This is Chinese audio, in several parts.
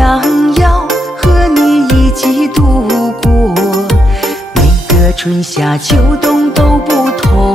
想要和你一起度过每个。春夏秋冬都不同，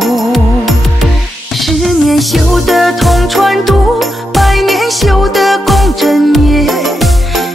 十年修得同船渡，百年修得共枕眠。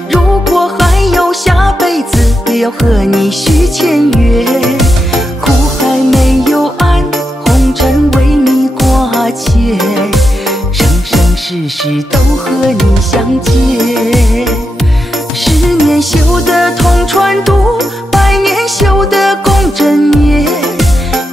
如果还有下辈子，也要和你续前缘。苦海没有岸，红尘为你挂牵，生生世世都和你相见。年修得同船渡。百年修得共枕眠。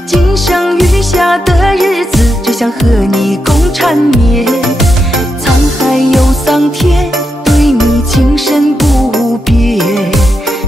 今生余下的日子，只想和你共缠绵，沧海有桑田，对你情深不变，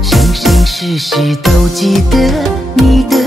生生世世都记得你的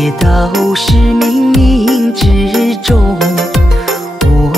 也都是冥冥之中，我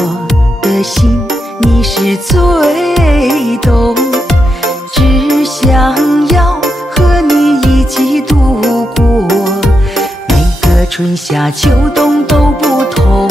的心你是最懂，只想要和你一起度过，每个春夏秋冬都不同，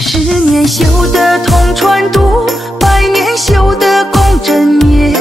十年修得同船渡，百年修得共枕眠，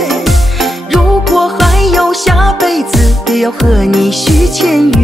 如果还有下辈子，也要和你续前缘。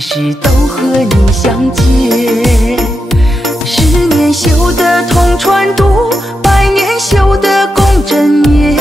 世世都和你相见，十年修得同船渡，百年修得共枕眠。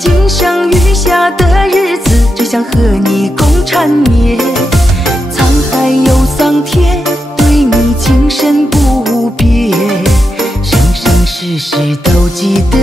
今生余下的日子，只想和你共缠绵。沧海有桑田，对你情深不变，生生世世都记得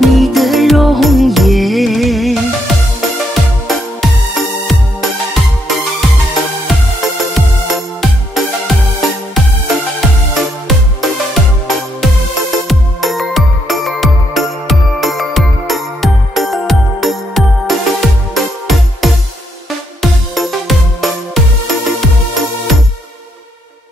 你的容颜。